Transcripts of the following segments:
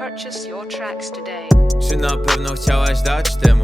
Purchase your tracks today. Czy na pewno chciałaś dać temu?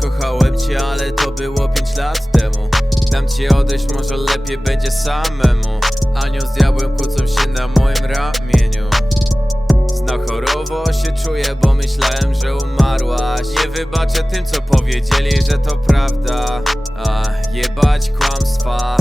Kochałem cię, ale to było 5 lat temu. Dam ci odejść, może lepiej będzie samemu. Anioł z diabłem kłócą się na moim ramieniu. Znachorowo się czuję, bo myślałem, że umarłaś. Nie wybaczę tym, co powiedzieli, że to prawda. Ach, jebać kłamstwa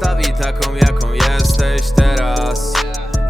zostawi taką, jaką jesteś teraz.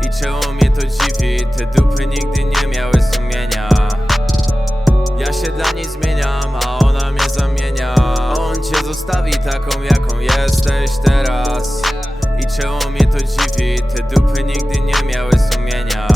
I czemu mnie to dziwi, te dupy nigdy nie miały sumienia. Ja się dla niej zmieniam, a ona mnie zamienia. On cię zostawi taką, jaką jesteś teraz. I czemu mnie to dziwi, te dupy nigdy nie miały sumienia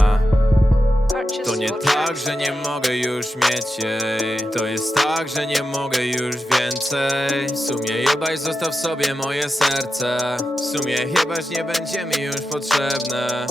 To nie tak, że nie mogę już mieć jej. To jest tak, że nie mogę już więcej. W sumie jebać zostaw sobie moje serce. W sumie jebać nie będzie mi już potrzebne.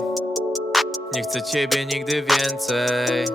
Nie chcę ciebie nigdy więcej.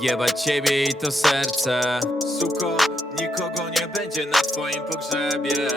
Jebać ciebie i to serce. Suko, nikogo nie będzie na twoim pogrzebie.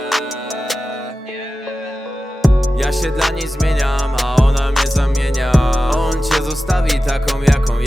Ja się dla niej zmieniam, a ona mnie zamienia. On cię zostawi taką, jaką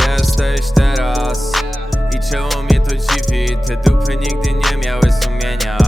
te dupy nigdy nie miały sumienia.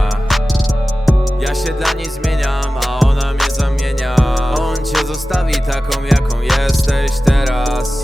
Ja się dla niej zmieniam, a ona mnie zamienia. On cię zostawi taką, jaką jesteś teraz.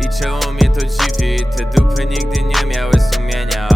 I czemu mnie to dziwi, te dupy nigdy nie miały sumienia.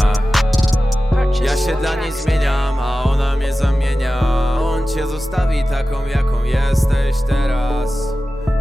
Ja się dla niej zmieniam, a ona mnie zamienia. On cię zostawi taką, jaką jesteś teraz.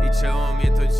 I czemu mnie to dziwi,